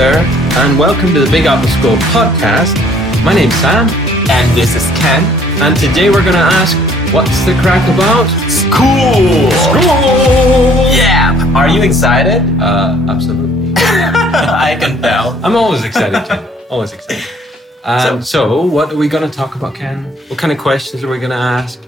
there, and welcome to the Big Apple School podcast. My name's Sam, And this is Ken. and today we're going to ask what's the crack about? School! School! Yeah! Are you excited? Uh, absolutely. I can tell. I'm always excited, Ken. Always excited. Um, so, what are we going to talk about, Ken? What kind of questions are we going to ask?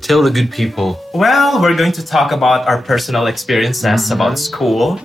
Tell the good people. Well, we're going to talk about our personal experiences about school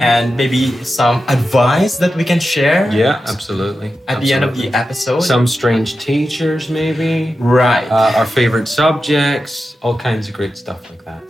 and maybe some advice that we can share Yeah, absolutely. at the end of the episode. Some strange teachers, maybe. right. Uh, our favorite subjects, all kinds of great stuff like that.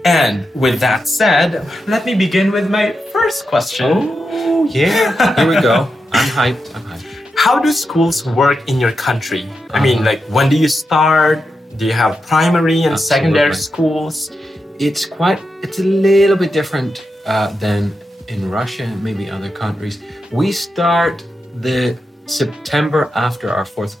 and with that said, let me begin with my first question. Oh, yeah. Here we go. I'm hyped. I'm hyped. How do schools work in your country? I mean, Uh-huh. like, when do you start? do you have primary and Absolutely. secondary schools? It's quite, it's a little bit different uh, than in Russia and maybe other countries. We start the September after our fourth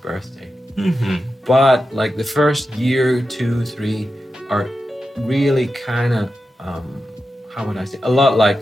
birthday. Mm-hmm. But like the first year, two, three are really kind of, um, how would I say, a lot like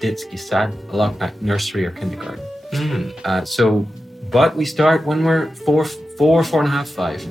detsky sad a lot like nursery or kindergarten. Mm. Uh, so, but we start when we're four, four, four and a half, five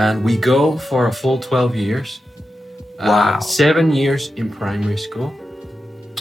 and we go for a full twelve years. Uh, Wow. seven years in primary school.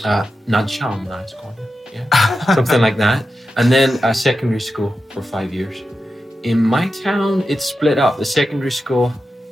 Uh, not high school, yeah, something like that, and then a secondary school for five years. In my town, it's split up. The secondary school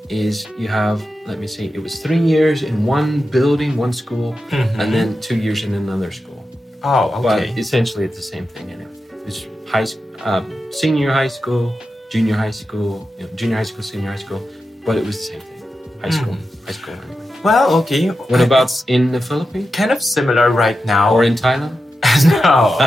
is you have, let me see, it was three years in one building, one school, and then two years in another school. Oh, But okay. essentially, it's the same thing anyway. It's high, um, senior high school, junior high school, you know, junior high school, senior high school, but it was the same thing. High school, high school. Anyway. Well, okay. What about in the Philippines kind of similar right now? or in Thailand? no,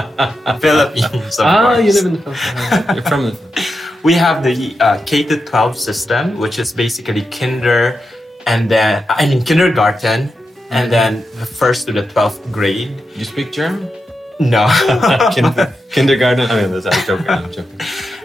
Philippines. Ah, you live in the Philippines. You're from the Philippines. We have the uh, K to 12 system, which is basically kinder, and then I mean kindergarten, and then the first to the 12th grade. You speak German? No, Kinder- kindergarten? I mean, that's I'm joking. I'm joking.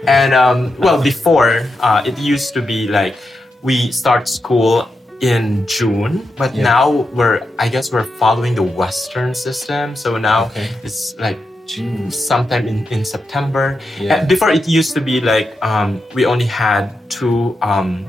And um, well, before uh, it used to be like we start school in June, but Yeah. now we're I guess we're following the Western system. So now Okay. it's like June. sometime in, in September. Yeah. Before it used to be like um, we only had two um,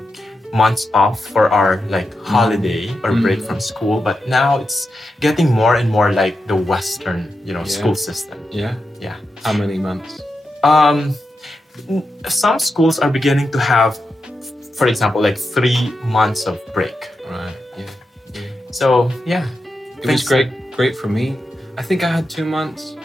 months off for our like holiday or break Mm. from school, but now it's getting more and more like the Western, you know, Yeah. school system. Yeah. Yeah. How many months? Um, some schools are beginning to have, for example, like three months of break. Right. Yeah. yeah. So yeah, It was great. Great for me. I think I had two months.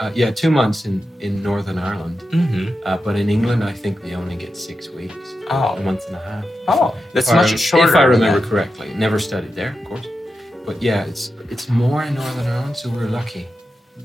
Uh, yeah, two months in in Northern Ireland. hmm Uh, but in England, I think they only get six weeks. Oh. A month and a half. Oh, that's If much rem- shorter. If I remember correctly. Never studied there, of course. But yeah, it's it's more in Northern Ireland, so we're lucky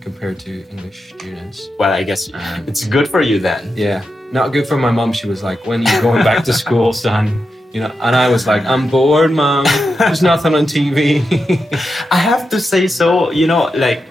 compared to English students. Well, I guess Um, it's good for you then. Yeah, not good for my mom. She was like, "When are you going back to school, son?" You know, and I was like, "I'm bored, mom. There's nothing on TV." I have to say so. You know, like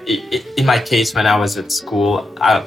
in my case, when I was at school, I,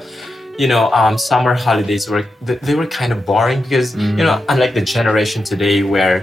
you know, um, summer holidays were they were kind of boring because you know, unlike the generation today, where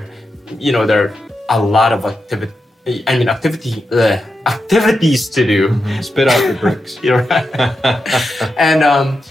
you know there are a lot of activity. I mean, activity uh, activities to do. Spit out the bricks. You're right. and um,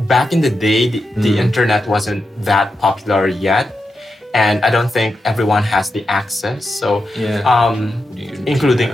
back in the day, the, the internet wasn't that popular yet. And I don't think everyone has the access. So, Yeah. um, including,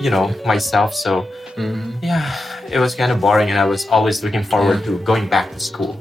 you know, myself. So, Mhm. yeah, it was kind of boring. And I was always looking forward to going back to school.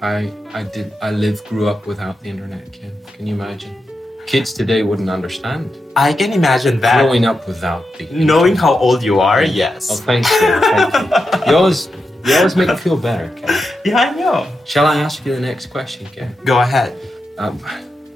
I I did I lived grew up without the internet. Can Can you imagine? Kids today wouldn't understand I can imagine that. growing up without the Knowing how old you are, Oh, yes. thank you. Thank you. You always you always make me feel better. Ken. Yeah, I know. Shall I ask you the next question, Ken? Go ahead. Um,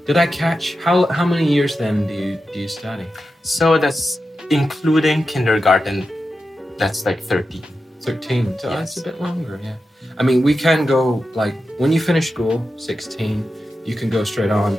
did I catch how how many years then do you do you study? So that's including kindergarten. That's like thirteen. 13. So Yes. that's a bit longer, yeah. I mean, we can go like when you finish school, 16, you can go straight on,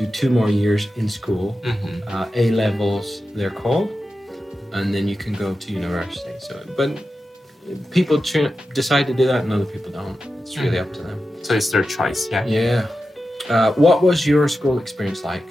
do two more years in school, Mhm. uh, A levels, they're called, and then you can go to university. So, but people ch- decide to do that, and other people don't. It's really up to them. So it's their choice, yeah? Yeah. Uh, what was your school experience like?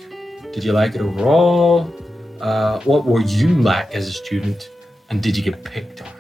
Did you like it overall? Uh, what were you like as a student? And did you get picked on?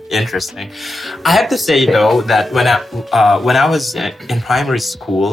Interesting. I have to say though that when I uh, when I was in primary school,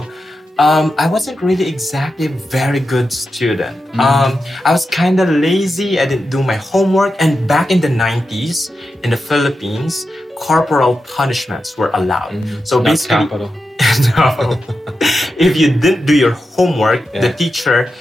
um, I wasn't really exactly a very good student. Mm. Um, I was kind of lazy. I didn't do my homework. And back in the 90s, in the Philippines, corporal punishments were allowed. So Mm. Not basically, no. if you didn't do your homework, the teacher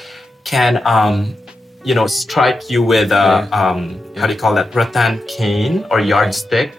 can, um, you know, strike you with a, um, how do you call that, rattan cane or yardstick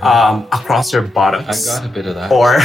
um, across your. Uh-huh. I got a bit of that. Or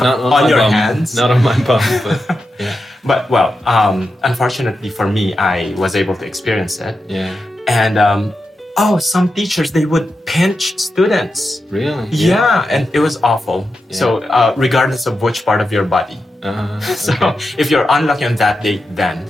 not on my your bum. hands. Not on my bum, but yeah. But well, um, unfortunately for me, I was able to experience it. Yeah. And um, oh, some teachers they would pinch students. Really? Yeah, and it was awful. So uh, regardless of which part of your body. Uh, So okay. if you're unlucky on that day, then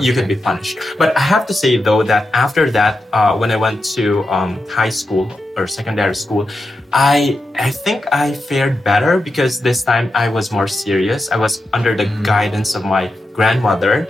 you could be punished. But I have to say though that after that, uh, when I went to um, high school or secondary school, I I think I fared better because this time I was more serious. I was under the guidance of my grandmother,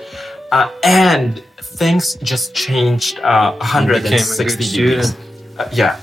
uh, and things just changed uh, 160 became a good degrees. Uh, yeah.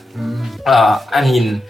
Uh, I mean,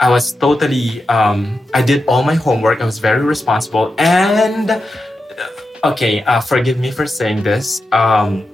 I was totally. Um, I did all my homework. I was very responsible, and okay, uh, forgive me for saying this. Um,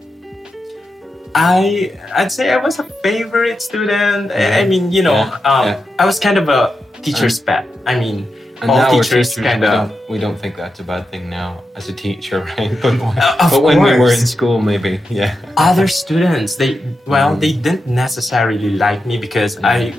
I I'd say I was a favorite student. I- I mean, you know, Yeah, um, yeah. I was kind of a teacher's pet. I mean, all teachers, teachers, kind we of. don't, we don't think that's a bad thing now as a teacher, right? But, when- Uh, but when we were in school, maybe, yeah. other students they well Mm. they didn't necessarily like me because i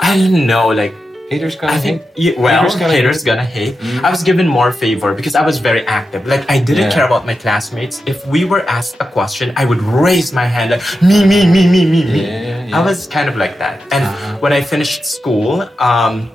i don't know like Haters gonna I think hate. yeah, well, Haters gonna haters gonna hate. I was given more favor because I was very active. Like I didn't Yeah. care about my classmates. If we were asked a question, I would raise my hand like me, me, me, me, me, me. Yeah, yeah. I was kind of like that. And Uh-huh. when I finished school, um,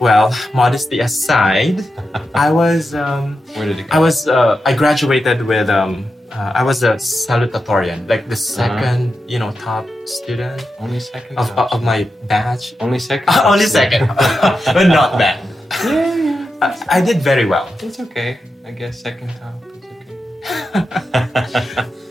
well, modesty aside, I was um, Where did it I was uh, I graduated with um, uh, I was a salutatorian, like the Uh-huh. 2nd you know, top student Only second. of, tops. of my batch. Only second. Only second, but not bad. Yeah, yeah. I, I did very well. It's okay. I guess second top. It's okay.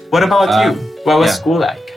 What about Um, you? What was yeah. school like?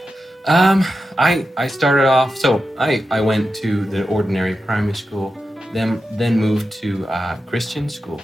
Um, I I started off. So I I went to the ordinary primary school, then then moved to uh, Christian school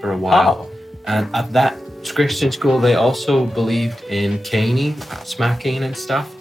for a while. Oh. And at that Christian school, they also believed in caning, smacking, and stuff.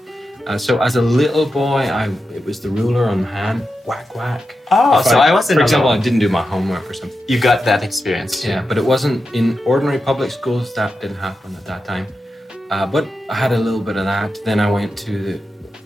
Uh, so as a little boy, I it was the ruler on hand, whack whack. Oh, If so I wasn't For example. I didn't do my homework or something. You got that experience. Yeah, but it wasn't in ordinary public schools. That didn't happen at that time. Uh, but I had a little bit of that. Then I went to the.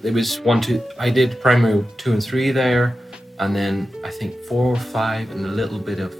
It was one, two. I did primary two and three there, and then I think four or five, and a little bit of,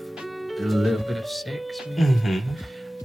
a little bit of six, maybe.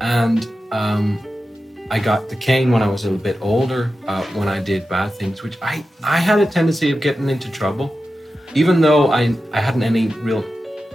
And um, I got the cane when I was a little bit older. Uh, when I did bad things, which I I had a tendency of getting into trouble, even though I I hadn't any real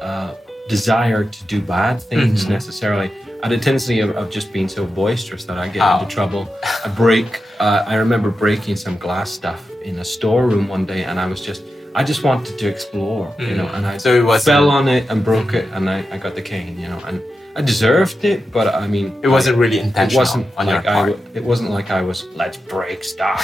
uh, desire to do bad things Mhm. necessarily. I had a tendency of, of just being so boisterous that I get Oh. into trouble. I break. Uh, I remember breaking some glass stuff in a storeroom one day, and I was just. I just wanted to explore, you know, Mm. and I So it fell on it and broke it, and I, I got the cane, you know, and I deserved it, but I mean, It wasn't really it intentional wasn't on like I it wasn't like I was let's break stuff.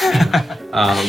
um,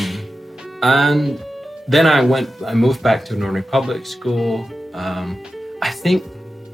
and then I went. I moved back to Northern Public School. Um, I think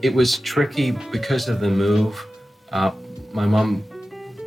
it was tricky because of the move. Uh, my mom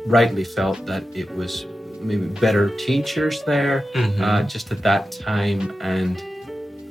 rightly felt that it was maybe better teachers there Mhm. uh, just at that time, and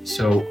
so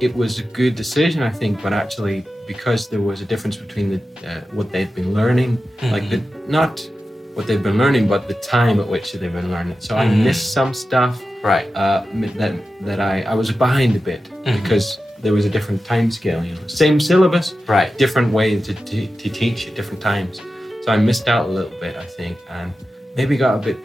it was a good decision, I think. But actually, because there was a difference between the uh, what they'd been learning, like the not what they've been learning, but the time at which they've been learning. So I Mhm. missed some stuff right. uh, that that I, I was behind a bit Mhm. because there was a different time scale. You know, same syllabus, Right. different way to, to, to teach at different times. So I missed out a little bit, I think, and maybe got a bit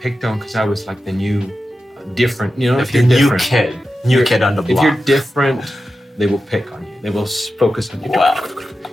picked on because I was like the new, uh, different. You know, If if you're you're new different, kid, new kid on the block. if you're different, they will pick on you. They will focus on you. Wow.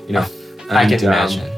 You know, I And, can um, imagine.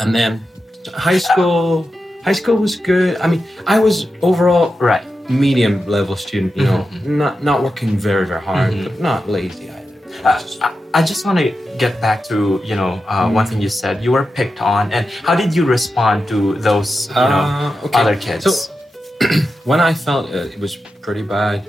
and then high school, high school was good. I mean, I was overall right. medium level student. You know, Mm-hmm. not not working very very hard, but not lazy either. I, I just want to get back to you know uh, Mm. one thing you said. You were picked on, and how did you respond to those you know Uh, okay. other kids? So when I felt uh, it was pretty bad,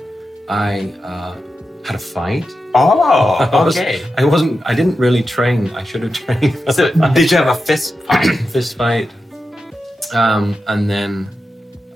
I uh, had a fight. Oh, I was- okay. I wasn't. I didn't really train. I should have trained. So did you have a fist fight? fist fight, um, and then,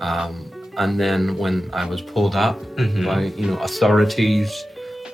um, and then when I was pulled up Mhm. by you know authorities,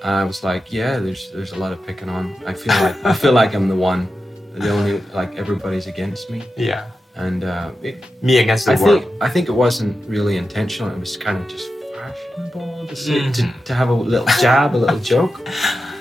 I was like, yeah, there's there's a lot of picking on. I feel like I feel like I'm the one, the only like everybody's against me, yeah. and uh, it, Me against the I world. think I think it wasn't really intentional. It was kind of just fashionable to, say, to, Mhm. to have a little jab, a little joke,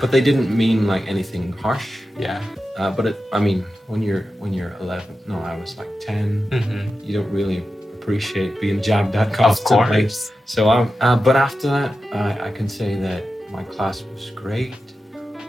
but they didn't mean like anything harsh. yeah. Uh, but it, I mean, when you're when you're 11, no, I was like 10. hmm You don't really appreciate being jabbed at Of constantly. course. So, um, uh, but after that, I, I can say that my class was great.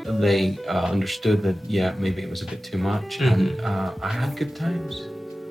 They uh, understood that, yeah, maybe it was a bit too much, and uh, I had good times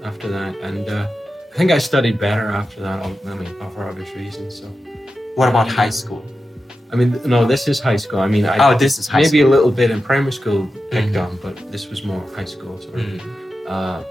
after that. And uh, I think I studied better after that. I mean, for obvious reasons. So, What about high school? I mean, no, this is high school. I mean, I, Oh, this is high maybe school. a little bit in primary school picked Mhm. on, but this was more high school sort of. Mhm.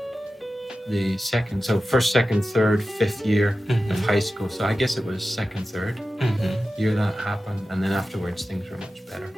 Uh, the second, so first, second, third, fifth year of Mhm. high school. So I guess it was second, third Mhm. year that happened, and then afterwards things were much better.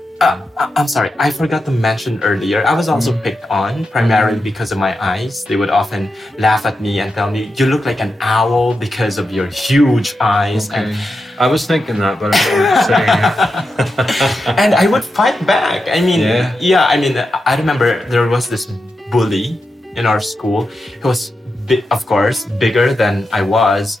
Uh, I- I'm sorry, I forgot to mention earlier. I was also Mm. picked on primarily because of my eyes. They would often laugh at me and tell me, "You look like an owl because of your huge eyes." Okay. And I was thinking that, but I wasn't saying it. and I would fight back. I mean, Yeah. I mean, I remember there was this bully in our school. He was, bi- of course, bigger than I was.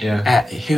Yeah. Uh, he,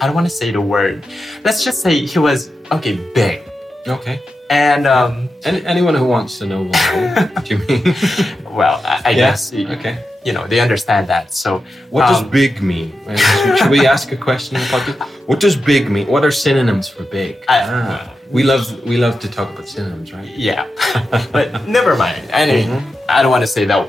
I don't want to say the word. Let's just say he was okay, big, Okay. and um, Any, anyone who wants to know will know what you mean. well, I, I Yeah, guess y- okay. you know they understand that. So What does um, big mean? Should, should we ask a question in the podcast? What does big mean? What are synonyms for big? I- ah, we love we love to talk about synonyms, right? Yeah, but never mind. Anyway, Mhm. I don't want to say that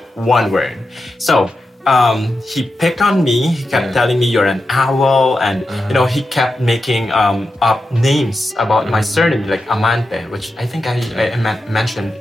one word. So um, he picked on me. He kept Yeah. telling me you're an owl, and Uh-huh. you know he kept making um, up names about my Mhm. surname, like Amante, which I think I, I men- mentioned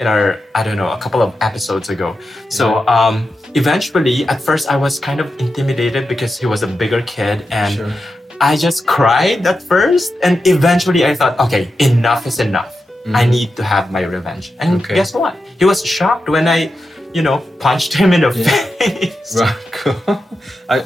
in our I don't know a couple of episodes ago. So um, eventually, at first, I was kind of intimidated because he was a bigger kid, and Sure. I just cried at first, and eventually I thought, okay, enough is enough. I Mhm. need to have my revenge. And Okay. guess what? He was shocked when I, you know, punched him in the Yeah. face. Right. Cool. I,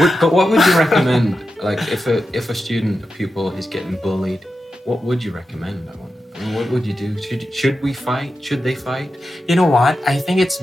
would, but what would you recommend? Like, if a if a student, a pupil, is getting bullied, what would you recommend? I wonder. I mean, what would you do? Should should we fight? Should they fight? You know what? I think it's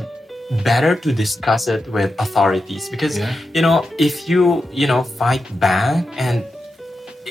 better to discuss it with authorities because Yeah. you know if you you know fight back and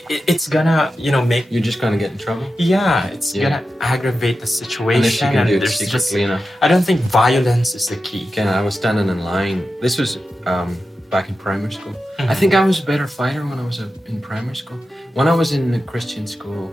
it, it's gonna you know make You're just gonna get in trouble. yeah it's Yeah. gonna aggravate the situation Unless you can do it there's just secretly enough. I don't think violence is the key. Again, I was standing in line. This was um, back in primary school. I Mhm. think I was a better fighter when I was in primary school. When I was in the Christian school,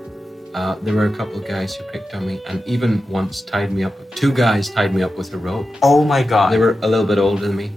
uh, there were a couple of guys who picked on me, and even once tied me up. Two guys tied me up with a rope. Oh my god. They were a little bit older than me,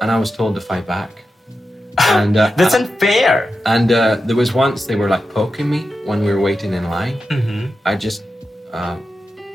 and I was told to fight back. And uh, That's unfair. and uh, there was once they were like poking me when we were waiting in line. Mm-hmm. I just, uh,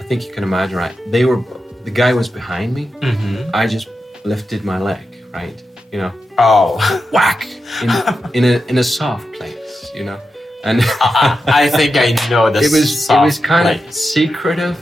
I think you can imagine, right? They were, the guy was behind me. Mm-hmm. I just lifted my leg, right? You know, Oh. whack in, in a in a soft place, you know, and I, I think I know the it was it was kind of secretive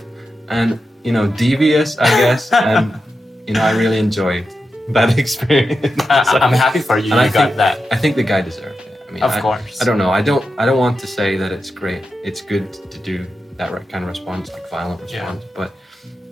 and you know devious, I guess, and you know I really enjoyed that experience. I, I'm happy for you. And you I got think, that. I think the guy deserved it. I mean, Of I, course. I don't know. I don't. I don't want to say that it's great. It's good to do that kind of response, like violent response, Yeah. But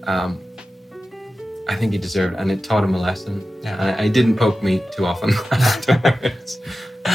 um, I think he deserved, it, and it taught him a lesson. Yeah. And I, I didn't poke me too often afterwards.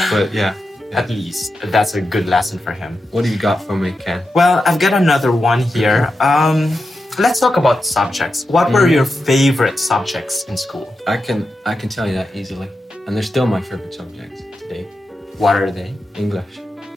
but yeah, At least that's a good lesson for him. what do you got for me, Ken? Well, I've got another one here. Um, let's talk about subjects. What were Mhm. your favorite subjects in school? I can I can tell you that easily, and they're still my favorite subjects today. What are they? English.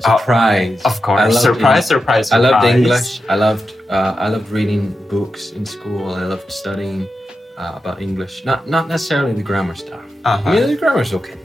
Oh, Surprise. Of course. I surprise, surprise, surprise. I loved English. I loved uh, I loved reading books in school. I loved studying uh, about English. Not not necessarily the grammar stuff. Uh-huh. I mean, the grammar's okay,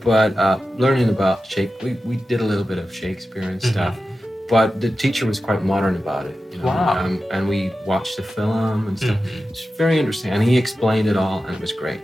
but uh, learning about Shake, we, we did a little bit of Shakespeare and stuff. But the teacher was quite modern about it. You know? Wow. Um, and we watched the film and stuff. Mhm. It's very interesting, and he explained it all, and it was great.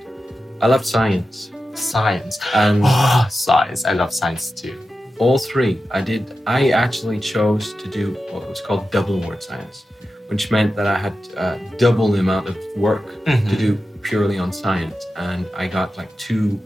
I loved science, Science. and Oh, science. I love science too. all three. I did. I actually chose to do what was called double award science, which meant that I had uh, double the amount of work to do purely on science, and I got like two,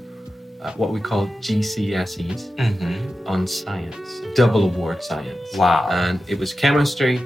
uh, what we call GCSEs Mm-hmm. on science, double award science. Wow. And it was chemistry,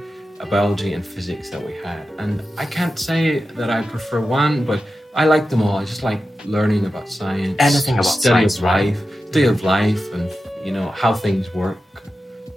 biology, and physics that we had. And I can't say that I prefer one, but I like them all. I just like learning about science, Anything about study science, of right? life, study of life, and you know how things work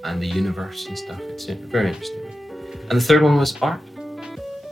and the universe and stuff. It's very interesting. And the third one was art,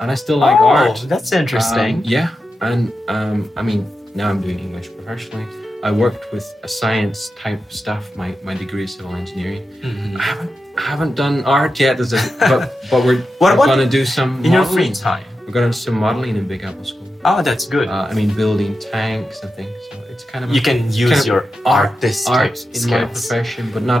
and I still like oh, art. That's interesting. Um, yeah, and um, I mean, now I'm doing English professionally. I worked with a science type stuff. My my degree is civil engineering. Mhm. I haven't I haven't done art yet, a- but but we're, What we're gonna do some In your modeling. free time. We're gonna do some modeling in Big Apple School. Oh, that's good. Uh, I mean, building tanks and things. So it's kind of you can use kind of your artistic art in my profession, but not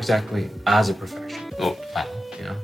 exactly as a profession. Oh. You know.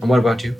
And what about you?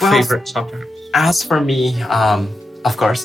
Well, Favorite subject? As for me, um, of course,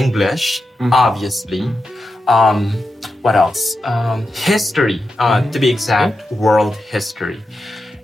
English, Mhm. obviously. Um, what else? Um, history, uh, Mhm. to be exact, world history.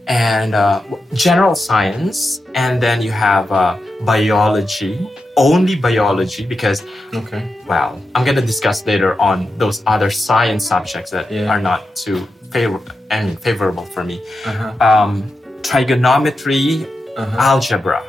And uh, general science. And then you have uh, biology, only biology, because, Okay. well, I'm going to discuss later on those other science subjects that Yeah. are not too favor- I mean, favorable for me. Uh huh. Um, trigonometry, Uh huh. algebra.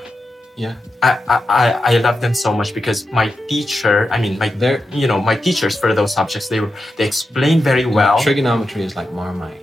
Yeah. I, I, I- love them so much because my teacher, I mean, my There. you know, my teachers for those subjects, they were they explain very well. Trigonometry is like Marmite.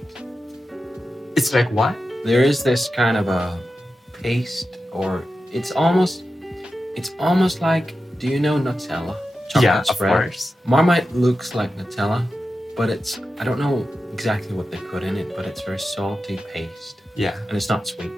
It's like what? there is this kind of a paste or it's almost it's almost like do you know nutella chocolate yeah, of course. marmite looks like nutella but it's i don't know exactly what they put in it but it's very salty paste Yeah. and it's not sweet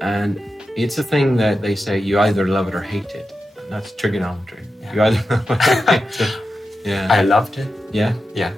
and it's a thing that they say you either love it or hate it and that's trigonometry Yeah. you either love it or hate it yeah I loved it. yeah Yeah,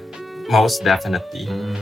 most definitely. Mm.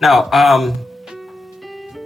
Now, um,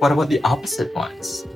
what about the opposite ones?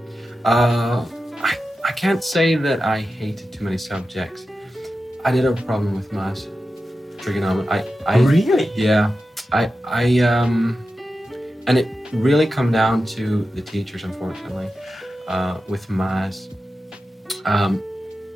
Uh, I, I can't say that I hated too many subjects. I did have a problem with math, trigonometry. I, I really? yeah, I, I, um, and it really come down to the teachers, unfortunately, uh, with maths. Um,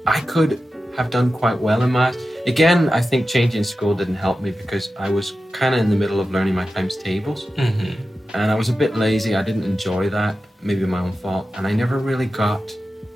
I could have done quite well in maths. Again, I think changing school didn't help me because I was kind of in the middle of learning my times tables Mm-hmm. and I was a bit lazy. I didn't enjoy that, maybe my own fault, and I never really got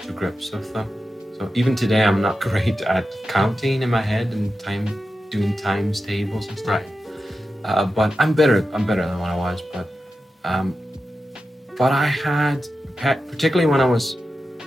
to grips with them. So even today, I'm not great at counting in my head and time doing times tables and stuff. Right. Uh, but I'm better. I'm better than what I was. But um, but I had, particularly when I was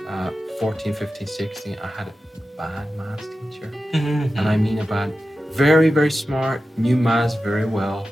uh, 14, 15, 16, I had a bad maths teacher Mm-hmm. and I mean a bad, very, very smart, knew maths very well,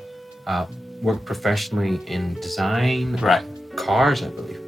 uh, worked professionally in design, right. cars, I believe.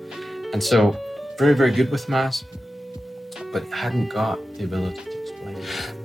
And so, very, very good with maths, but hadn't got the ability to explain it.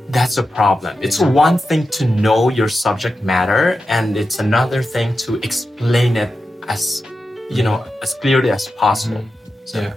That's a problem. It's Yeah. one thing to know your subject matter, and it's another thing to explain it as you know as clearly as possible. So Yeah,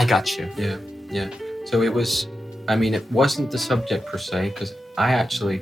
I got you. yeah, yeah. So it was, I mean, it wasn't the subject per se, because I actually,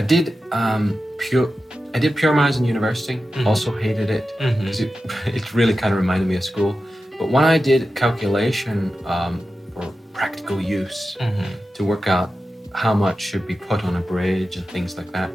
I did um, pure, I did pure maths in university, Mhm. also hated it. Mhm. 'cause it, it really kind of reminded me of school. But when I did calculation um, for practical use Mhm. to work out how much should be put on a bridge and things like that,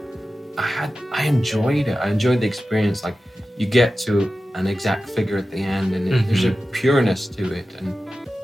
I had I enjoyed it. I enjoyed the experience. Like you get to an exact figure at the end, and it, there's a pureness to it, and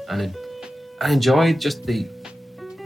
and it, I enjoyed just the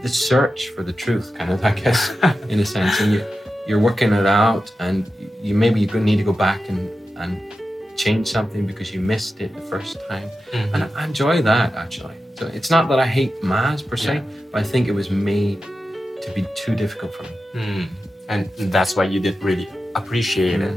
the search for the truth, kind of I guess, in a sense. And you you're working it out, and you maybe you need to go back and and change something because you missed it the first time. Mhm. And I enjoy that actually. So it's not that I hate maths per se, Yeah. but I think it was made to be too difficult for me. Mm. And that's why you didn't really appreciate it.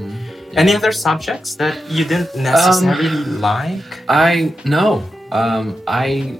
Any other subjects that you didn't necessarily like? I no. Um, I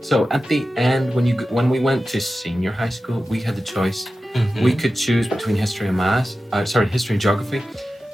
so at the end when you when we went to senior high school, we had the choice. Mhm. We could choose between history and maths. Uh, sorry, history and geography,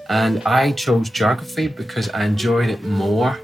and I chose geography because I enjoyed it more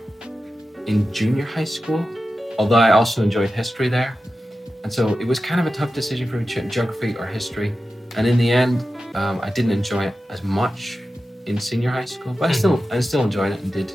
in junior high school. Although I also enjoyed history there, and so it was kind of a tough decision for me: geography or history. And in the end, um, I didn't enjoy it as much in senior high school, but I still I still enjoyed it and did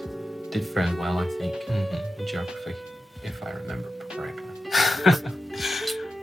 did fairly well, I think, in geography, if I remember correctly.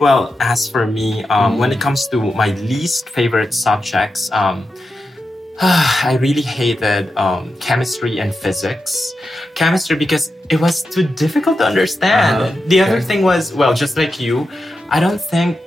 Well, as for me, um, when it comes to my least favorite subjects, um, I really hated um, chemistry and physics. Chemistry because it was too difficult to understand. Uh-huh. The other thing was, well, just like you, I don't think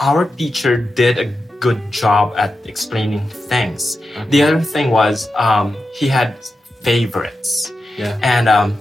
our teacher did a good job at explaining things. The other thing was um, he had favorites. Yeah. And um,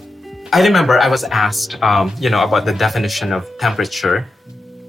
I remember I was asked, um, you know, about the definition of temperature.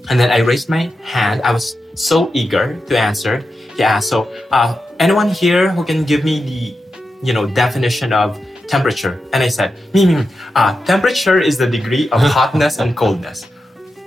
And then I raised my hand. I was so eager to answer. Yeah. So, uh, anyone here who can give me the, you know, definition of temperature? And I said, me, me, me. Uh, temperature is the degree of hotness and coldness.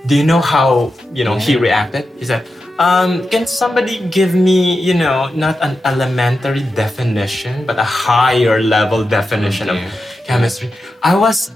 Do you know how, you know, he reacted? He said, um, can somebody give me, you know, not an elementary definition, but a higher level definition of chemistry? I was,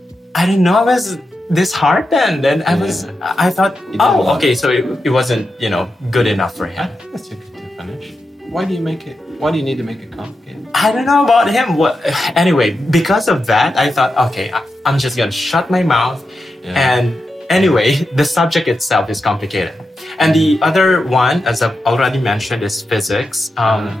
I don't know, I was disheartened and I was, I thought, oh, okay, so it, it wasn't, you know, good enough for him. That's a good definition. Why do you make it? Why do you need to make it complicated? I don't know about him. What? Anyway, because of that, I thought, okay, I, I'm just gonna shut my mouth. Yeah. And anyway, the subject itself is complicated. And the other one, as I've already mentioned, is physics. Um,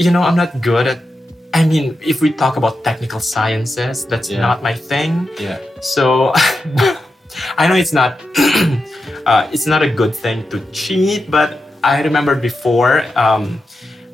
You know, I'm not good at. I mean, if we talk about technical sciences, that's Yeah. not my thing. Yeah. So I know it's not uh, it's not a good thing to cheat, but I remember before um,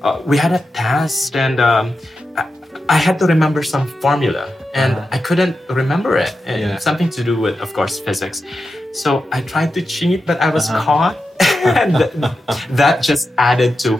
uh, we had a test and um, I, I had to remember some formula and Uh-huh. I couldn't remember it. And Yeah. Something to do with, of course, physics. So I tried to cheat, but I was Uh-huh. caught. and that just added to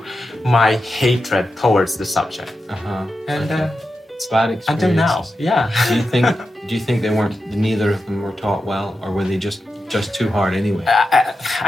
my hatred towards the subject. Uh huh. And uh, It's bad experience. until now, yeah. Do you think? do you think they weren't? Neither of them were taught well, or were they just just too hard anyway? I,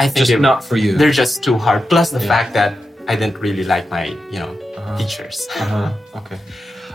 I think just they- not for you. they're just too hard. Plus the Yeah. fact that I didn't really like my, you know, teachers. Uh-huh. Okay.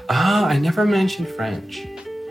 Ah, I never mentioned French,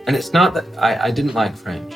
and it's not that I, I didn't like French,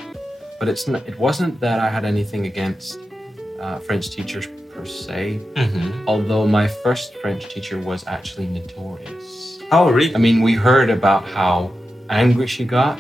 but it's not, it wasn't that I had anything against uh, French teachers per se. Mhm. Although my first French teacher was actually notorious. Oh, really? I mean, we heard about how angry she got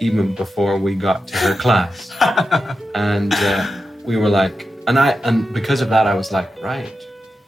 even before we got to her class, and uh, we were like, and I, and because of that, I was like, right.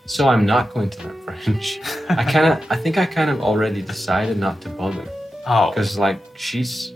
So I'm not going to learn French. I kind of, I think I kind of already decided not to bother oh, because, like, she's,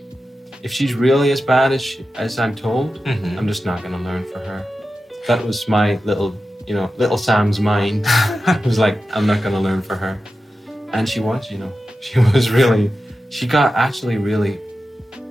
if she's really as bad as she, as I'm told, Mhm. I'm just not going to learn for her. That was my little, you know, little Sam's mind. it was like, I'm not going to learn for her. And she was, you know, she was really, she got actually really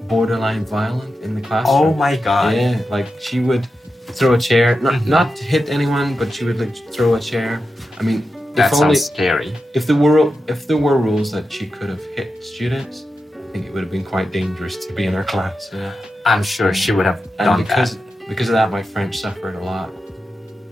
borderline violent in the classroom. oh my God. Yeah, like she would throw a chair, not, Mhm. not hit anyone, but she would like throw a chair. I mean, That if only sounds scary. if there were if there were rules that she could have hit students, I think it would have been quite dangerous to be in her class. Yeah. I'm sure she would have And done because that. because of that, my French suffered a lot.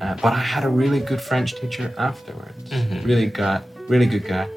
Uh, but I had a really good French teacher afterwards. Mhm. Really got really good guy,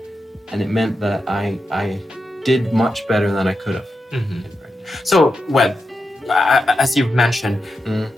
and it meant that I I did much better than I could have. Mhm. So, well, uh, as you've mentioned, Mm.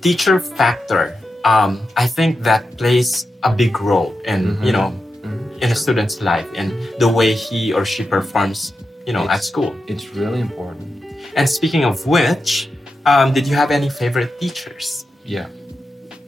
teacher factor. Um, I think that plays a big role in you know Mhm. in a student's life and the way he or she performs, you know, at school. It's really important. And speaking of which, um, did you have any favorite teachers? Yeah,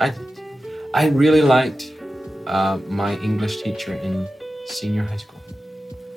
I did. I really liked uh, my English teacher in senior high school.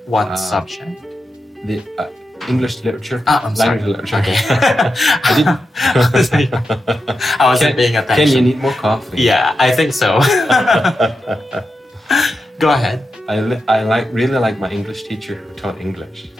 What Uh, subject? The uh, English literature. Ah, I'm sorry. language literature. Okay. I didn't. I wasn't Ken- paying Ken, attention. you need more coffee. yeah, I think so. Go ahead. I, li- I like really like my English teacher who taught English.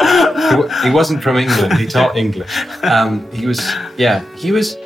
he, he wasn't from England. He taught English. Um, he was yeah. He was.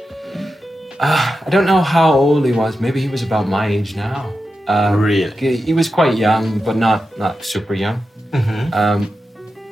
Uh, I don't know how old he was. Maybe he was about my age now. Um, Really? He, he was quite young, but not not super young. Mhm. Um,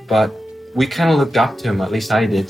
but we kind of looked up to him. At least I did,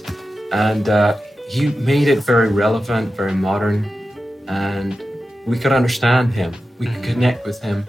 and uh, he made it very relevant, very modern, and we could understand him. We could connect with him,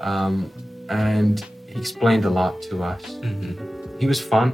um, and he explained a lot to us. Mhm. He was fun,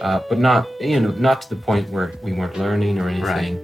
uh, but not you know not to the point where we weren't learning or anything.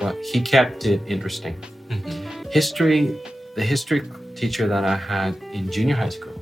But he kept it interesting. Mhm. History, the history teacher that I had in junior high school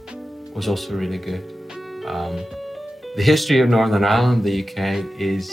was also really good. Um, the history of Northern Ireland, the UK, is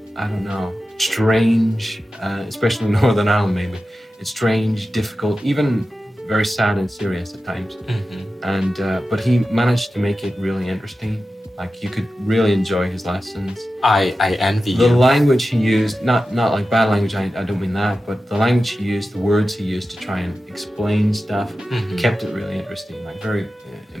I don't know strange, uh, especially Northern Ireland maybe. It's strange, difficult, even very sad and serious at times. Mm-hmm. And uh, but he managed to make it really interesting. Like you could really enjoy his lessons. I, I envy The you. language he used, not not like bad language. I, I don't mean that, but the language he used, the words he used to try and explain stuff, Mhm. kept it really interesting. Like very, uh,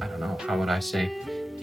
I don't know, how would I say,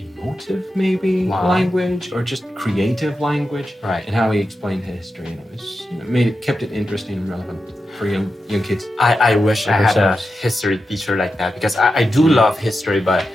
emotive maybe Wow. language or just creative language, Right. And how he explained history, and it was you know, made it kept it interesting and relevant for young young kids. I, I wish I had a history teacher like that because I, I do love history, but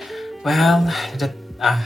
well, the, uh,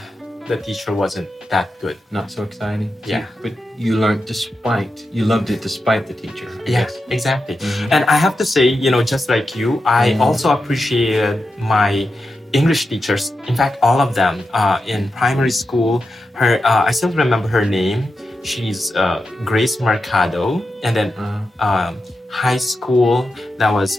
the teacher wasn't that good. Not so exciting. Yeah. but you learned despite you loved it despite the teacher. Yes, Yeah, exactly. Mhm. And I have to say, you know, just like you, I Mhm. also appreciated my English teachers. In fact, all of them uh, in primary school. Her, uh, I still remember her name. She's uh, Grace Mercado, and then Uh, um, high school that was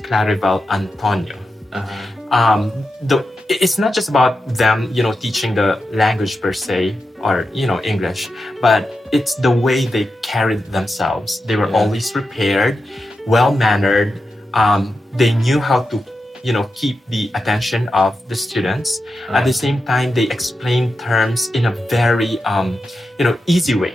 Claribel Antonio. uh, um, the it's not just about them, you know, teaching the language per se or you know English, but it's the way they carried themselves. They were Yeah. always prepared, well mannered. Um, they knew how to, you know, keep the attention of the students. At the same time, they explain terms in a very, um, you know, easy way.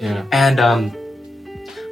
yeah. And um,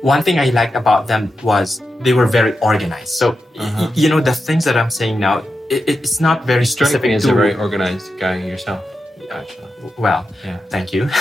one thing I liked about them was they were very organized. So, Uh-huh. y- you know, the things that I'm saying now, it, it's not very Strike specific me as a very organized guy yourself, actually. well, Yeah. thank you.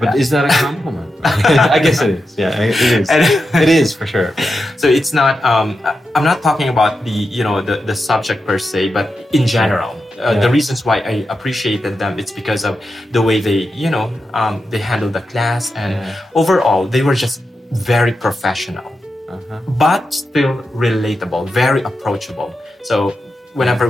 But is that a compliment? I guess it is. Yeah, it is. And- it is for sure. so it's not. Um, I'm not talking about the you know the, the subject per se, but in general. Uh, Yeah. The reasons why I appreciated them it's because of the way they you know um, they handled the class and Yeah. overall they were just very professional. Uh-huh. but still relatable, very approachable. So whenever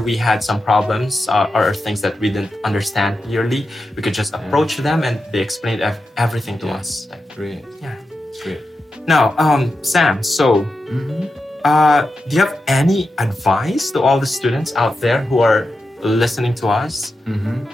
we had some problems uh, or things that we didn't understand clearly, we could just approach them and they explained ev- everything to Yeah. us. Like, Great. yeah. Great. Now, um, Sam. So, Mm-hmm. uh, do you have any advice to all the students out there who are listening to us? Mm-hmm.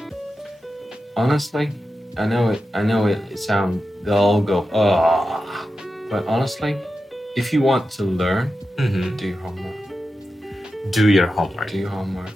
Honestly, I know it. I know it. It sound. They'll all go, oh. But honestly, if you want to learn, hmm do your homework. Do your homework. Do your homework.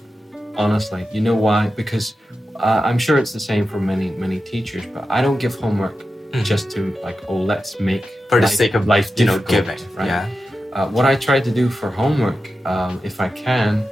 Honestly, you know why? Because uh, I'm sure it's the same for many many teachers. But I don't give homework Mhm. just to like, oh, let's make For the sake of life, you know, giving. right? Yeah. Uh, what I try to do for homework, um, if I can,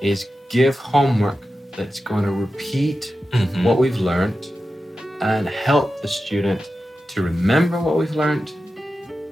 is give homework that's going to repeat Mhm. what we've learned and help the student to remember what we've learned,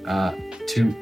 uh, to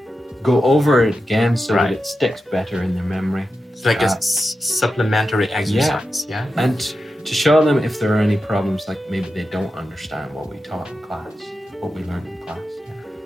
go over it again so Right. that it sticks better in their memory, It's like a Uh, s- supplementary exercise. Yeah. and to show them if there are any problems, like maybe they don't understand what we taught in class, what we learned in class.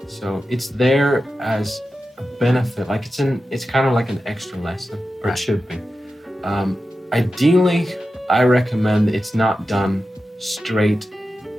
So it's there as a benefit, like it's an, it's kind of like an extra lesson, or Right. it should be. Um, ideally, I recommend it's not done straight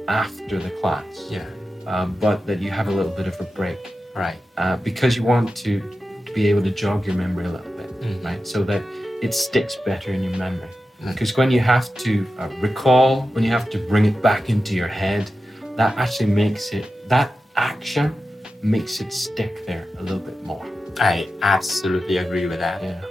after the class, Yeah. uh, but that you have a little bit of a break Right. uh, because you want to, to be able to jog your memory a little bit, Mhm. right? So that it sticks better in your memory. Mm. Because when you have to uh, recall, when you have to bring it back into your head, that actually makes it, that action makes it stick there a little bit more. I absolutely agree with that. Yeah.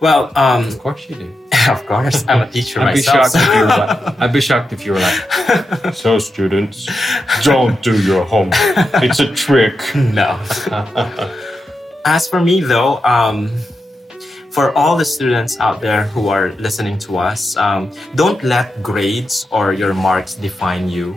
Well, um, Of course you do. of course, I'm a teacher I'd be myself. shocked if you were like, I'd be shocked if you were like, So, students, don't do your homework. It's a trick. no. As for me, though, um, for all the students out there who are listening to us, um, don't let grades or your marks define you.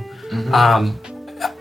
Um,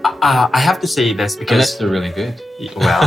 uh, I have to say this unless because, they're really good. well,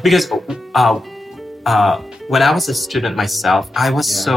because uh, uh, when I was a student myself, I was Yeah. so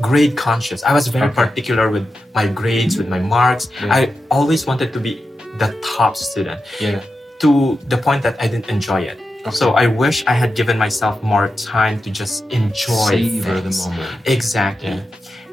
grade conscious. I was very Okay. particular with my grades, with my marks. Yeah. I always wanted to be the top student Yeah. to the point that I didn't enjoy it. Okay. So I wish I had given myself more time to just enjoy Savor the moment. Exactly. Yeah.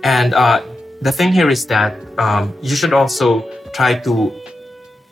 And uh, the thing here is that um, you should also try to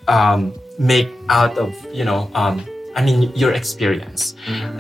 um, make out of you know um, I mean, your experience.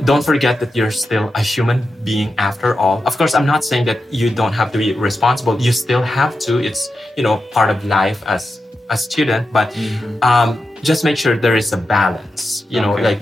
Don't forget that you're still a human being after all. Of course, I'm not saying that you don't have to be responsible. You still have to. It's, you know, part of life as a student, but um, just make sure there is a balance, you know, like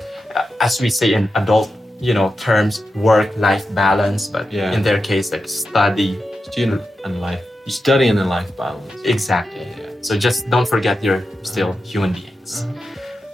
as we say in adult, you know, terms, work-life balance, but Yeah. in their case, like study. Student and life. You study and then life balance. Exactly. So just don't forget you're still human beings.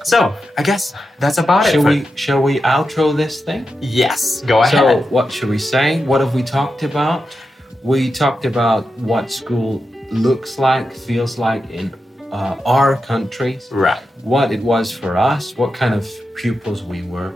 So I guess that's about it. Shall for- we shall we outro this thing? Yes, go ahead. So what should we say? What have we talked about? We talked about what school looks like, feels like in uh, our countries. right. What it was for us, what kind of pupils we were,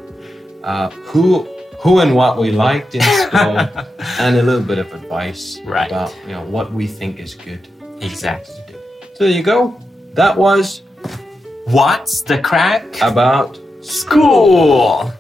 uh, who who and what we liked in school, and a little bit of advice Right. about you know what we think is good Exactly. to do. So there you go. That was What's the crack? about School.